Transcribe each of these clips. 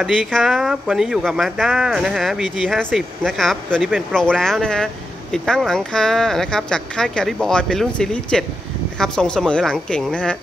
สวัสดีครับ วันนี้อยู่กับ Mazda นะฮะ BT 50นะครับ ตัวนี้เป็นโปรแล้วนะฮะ ติดตั้งหลังคานะครับ จากค่าย Carry Boy เป็นรุ่นซีรีส์7นะครับ ทรงเสมอหลังเก่งนะฮะ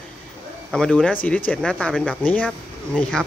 เอามาดูนะซีรีส์7หน้าตาเป็นแบบนี้ครับ นี่ครับ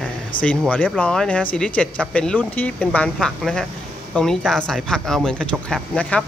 อ่าซีหัวเรียบร้อยนะฮะซีรีส์7จะเป็นรุ่นที่เป็นบานผลักนะฮะ ตรงนี้จะอาศัยผลักเอาเหมือนกระจกแคปนะครับ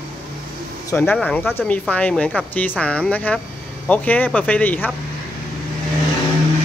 ส่วนด้านหลังก็จะมีไฟเหมือนกับ G3 นะครับ โอเค เปิดไฟหลีครับ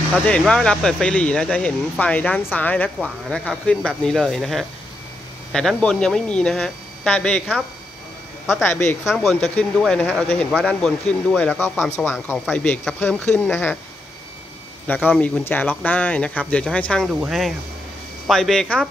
เราจะเห็นว่าเวลาเปิดไฟหลีนะจะเห็นไฟด้านซ้ายและขวานะครับ ขึ้นแบบนี้เลยนะฮะแต่ด้านบนยังไม่มีนะฮะแตะเบรกครับพอแตะเบรกข้างบนจะขึ้นด้วยนะฮะเราจะเห็นว่าด้านบนขึ้นด้วย แล้วก็ความสว่างของไฟเบรกจะเพิ่มขึ้นนะฮะแล้วก็มีกุญแจล็อกได้นะครับ เดี๋ยวจะให้ช่างดูให้ครับปล่อยเบรกครับ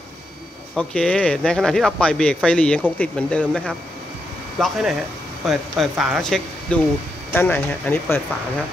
โอเค ในขณะที่เราปล่อยเบรกไฟหลียังคงติดเหมือนเดิมนะครับ ล็อกให้หน่อยฮะเปิดเปิดฝาแล้วเช็คดูด้านในฮะอันนี้เปิดฝานะครับ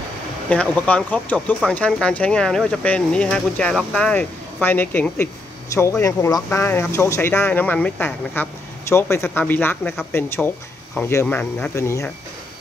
นี่ฮะอุปกรณ์ครบจบทุกฟังก์ชันการใช้งานไม่ว่าจะเป็นนี่ฮะกุญแจล็อกได้ ไฟในเก๋งติดโช้คก็ยังคงล็อกได้นะครับโช้คใช้ได้น้ำมันไม่แตกนะครับโช้คเป็น Stabilus นะครับเป็นโช้คของเยอรมันนะตัวนี้ฮะ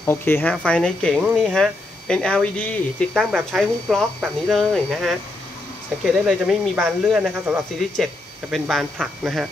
โอเคฮะไฟในเก๋งนี่ฮะเป็น LED ติดตั้งแบบใช้ hook lock แบบนี้เลยนะฮะสังเกตได้เลยจะไม่มีบานเลื่อนนะครับสำหรับซีรีส์7จะเป็นบานผลักนะฮะ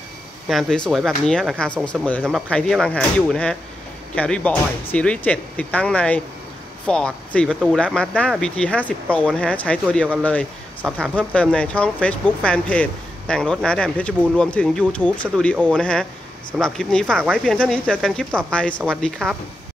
งานสวยๆแบบนี้หลังคาทรงเสมอสำหรับใครที่กำลังหาอยู่นะฮะ Carry Boy ซีรีส์7ติดตั้งใน Ford 4 ประตูและ Mazda BT 50 Pro นะฮะ ใช้ตัวเดียวกันเลย สอบถามเพิ่มเติมในช่อง Facebook Fanpage แต่งรถนะแดมเพชรบูรณ์รวมถึง YouTube Studio นะฮะสำหรับคลิปนี้ฝากไว้เพียงเท่านี้เจอกันคลิปต่อไป สวัสดีครับ